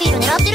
ヒール狙って